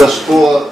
Сашко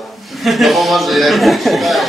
допоможе, як він чекає.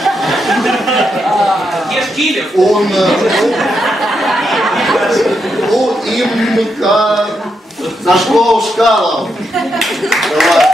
Є ж кілер. Он е, у імка Сашко Ушкалов. Давай.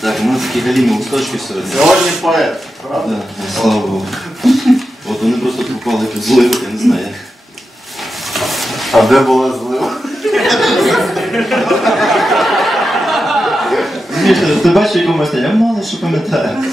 Так, у нас такі галімі листочки сьогодні. Сьогодні поет, правда? Да, слава Богу. От вони просто попали під зливу, я не знаю як. А де була злива? Міша, ти бачиш якомусь, я мало що пам'ятаю.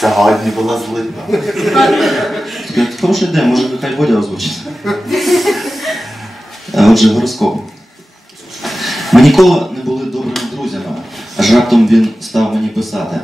Сьогодні була злива. Хороший день, може хай Бодя озвучить. Отже, гороскоп. Ми ніколи не були добрими друзями, аж раптом він став мені писати.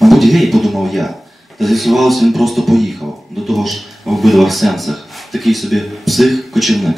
Мабуть, гей, подумав я. Та з'ясувалось, він просто поїхав. До того ж, в обидва сенсах. Такий собі псих-кочівник.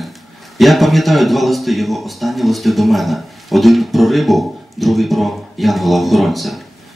Я пам'ятаю два листи, його останні листи до мене. Один про рибу, другий про янгола-охоронця.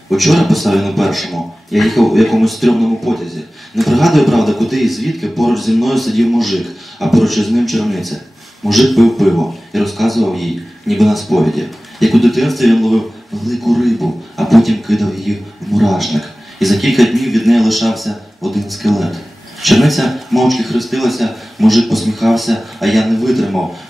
Учора писав він у першому. Я їхав у якомусь стрьомному потязі. Не пригадую, правда, куди і звідки поруч зі мною сидів мужик, а поруч із ним черниця. Мужик пив пиво і розказував їй, ніби на сповіді. Як у дитинстві він ловив велику рибу, а потім кидав її в мурашник. І за кілька днів від неї лишався один скелет. Черниця мовчки хрестилася, мужик посміхався, а я не витримав.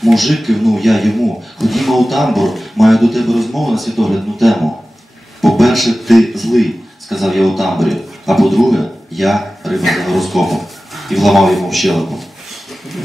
Мужик кивнув я йому. Ходімо у тамбур, маю до тебе розмову на світоглядну тему. По-перше, ти злий, сказав я у тамбурі, а по-друге, я риба за гороскопом і вламав йому в щелепу.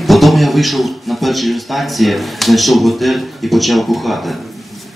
Потім я вийшов на першій інстанції, знайшов готель і почав бухати.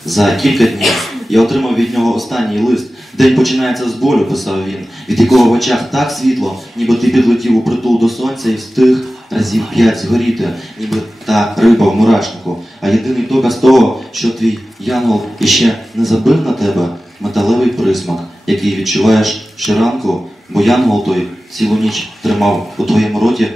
За кілька днів я отримав від нього останній лист. День починається з болю, писав він, від якого в очах так світло, ніби ти підлетів у притул до сонця і встиг разів п'ять згоріти, ніби та риба в мурашнику. А єдиний доказ того, що твій янгол іще не забив на тебе металевий присмак, який відчуваєш щоранку, бо янгол той цілу ніч тримав у твоєму роті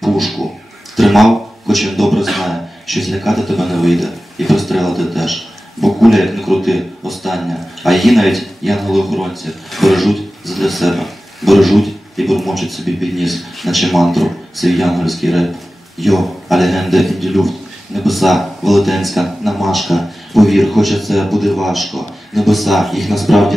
пушку. Тримав, хоч він добре знає, що злякати тебе не вийде, і пристрелити теж. Бо куля, не крути, остання, а її навіть янголи-охоронці бережуть задля себе, бережуть і бурмочуть собі під ніс, наче мантру, свій янгольський реп. Йо, а легенда інді люфт, небеса, велетенська намашка. Повір, хоча це буде важко. Небеса, їх насправді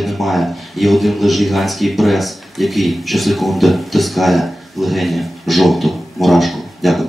немає. Є один лише гігантський прес, який щосекунди тискає легені жовту мурашку. Дякую.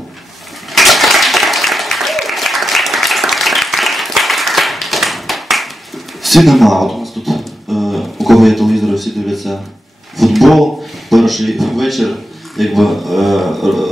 Всі. От у нас тут, е, у кого є телевізор, всі дивляться футбол. Перший вечір, якби е,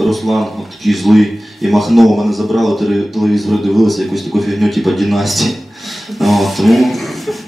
Руслан от такий злий і махнув, мене забрали теле- телевізор, дивилися якусь таку фігню, типу дінастії. Тому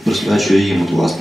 присвячую їм, от, власне.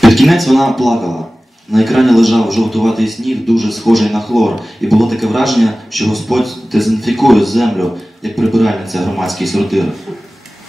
Під кінець вона плакала. На екрані лежав жовтуватий сніг, дуже схожий на хлор, і було таке враження, що Господь дезінфікує землю, як прибиральниця громадський сортир.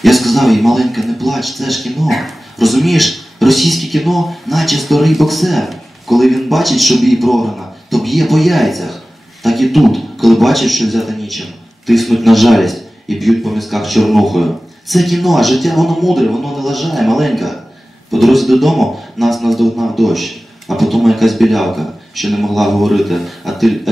Я сказав їй, маленька, не плач, це ж кіно. Розумієш, російське кіно, наче старий боксер. Коли він бачить, що бій програна, то б'є по яйцях. Так і тут, коли бачить, що взяти нічим, тиснуть на жалість і б'ють по мізках чорнухою. Це кіно, а життя воно мудре, воно не лажає, маленька. По дорозі додому нас наздогнав дощ, а потім якась білявка, що не могла говорити, а, ти, а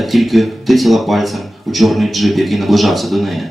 тільки тицяла пальцем у чорний джип, який наближався до неї.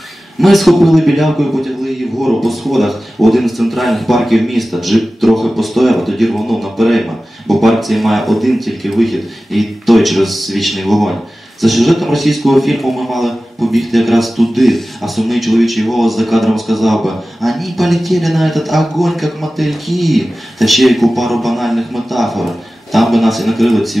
Ми схопили білявку і потягли вгору по сходах у один з центральних парків міста. Джип трохи постояв, а тоді рвонув на перейма, бо парк цей має один тільки вихід, і той через вічний вогонь. За сюжетом російського фільму ми мали побігти якраз туди, а сумний чоловічий голос за кадром сказав би «Они полетели на этот огонь, как мотыльки!» та ще яку пару банальних метафор. Там би нас і накрили ці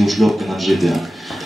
ушльопки на джипі.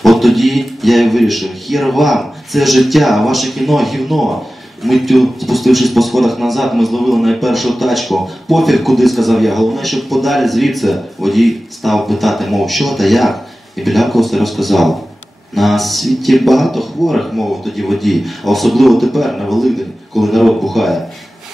От тоді я і вирішив, хір вам, це життя, ваше кіно гівно. Миттю спустившись по сходах назад, ми зловили найпершу тачку. Пофіг куди, сказав я. Головне, щоб подалі звідси. Водій став питати, мов, що та як. І білявка все розказав. На світі багато хворих, мовив тоді водій, а особливо тепер, на Великдень, коли народ бухає.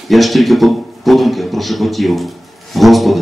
Я ж тільки по- подумки прошепотів. Господи,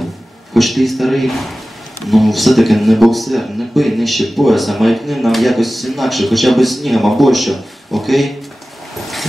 хоч ти й старий, ну все-таки не боксер, не бий нижче пояса, маякни нам якось інакше, хоча б снігом або що, окей?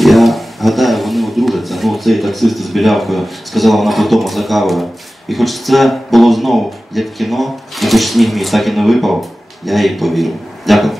Я Гадаю, вони одружаться. Ну, цей таксист з білявкою сказала вона потому за кавою. І хоч це було знову як кіно, і хоч сніг мій так і не випав, я їй повірю. Дякую.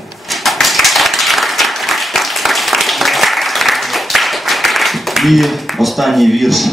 І останній вірш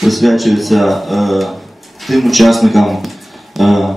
присвячується е, тим учасникам е,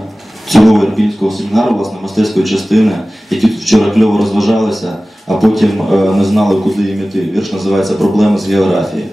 цього Вербінського семінару, власне, мистецької частини, які тут вчора кльово розважалися а потім не знали, куди їм іти. Вірш називається Проблеми з географії.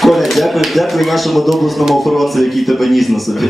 Коля, дякую, дякую нашому доблесному охоронцю, який тебе ніс на собі.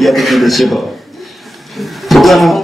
Я тут не до чого. Проблема,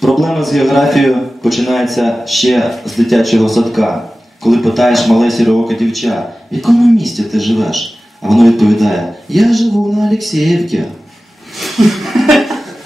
проблема з географією починається ще з дитячого садка. Коли питаєш мале сірооке дівча, в якому місті ти живеш? А воно відповідає: Я живу на Олексіївці.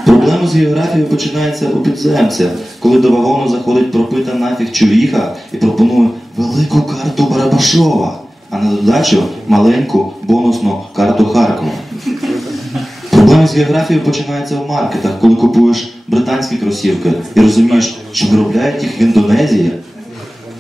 Проблема з географією починається у підземця, коли до вагону заходить пропита нафіг чувіха і пропонує велику карту Барабашова, а на додачу маленьку бонусну карту Харкова. Проблема з географією починається в маркетах, коли купуєш британські кросівки і розумієш, що виробляють їх в Індонезії.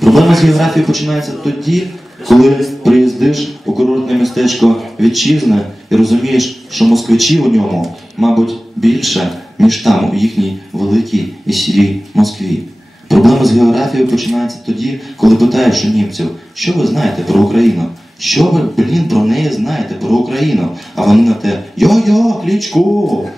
Проблема з географією починається тоді, коли приїздиш у курортне містечко вітчизни і розумієш, що москвичів у ньому, мабуть, більше, ніж там у їхній великій і сірій Москві. Проблема з географією починається тоді, коли питаєш у німців, що ви знаєте про Україну? Що ви, блін, про неї знаєте про Україну? А вони на те Йо-йо, клічку!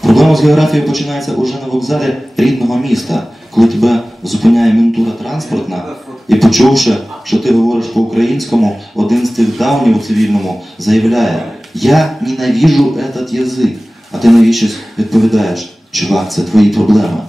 Проблема з географією починається уже на вокзалі рідного міста, коли тебе зупиняє ментура транспортна, і почувши, що ти говориш по-українському, один з тих давнів у цивільному заявляє: Я ненавижу этот язик. А ти навіщось відповідаєш, чувак, це твої проблеми.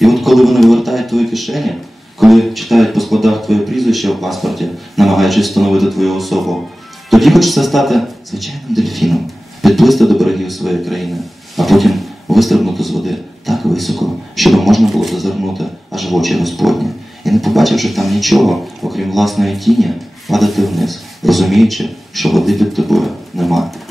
І от коли вони вивертають твої кишені, коли читають по складах твоє прізвище у паспорті, намагаючись встановити твою особу, тоді хочеться стати звичайним дельфіном, підплисти до берегів своєї країни, а потім вистрибнути з води так високо, щоб можна було зазирнути аж в очі Господні. І не побачивши там нічого, окрім власної тіні, падати вниз, розуміючи,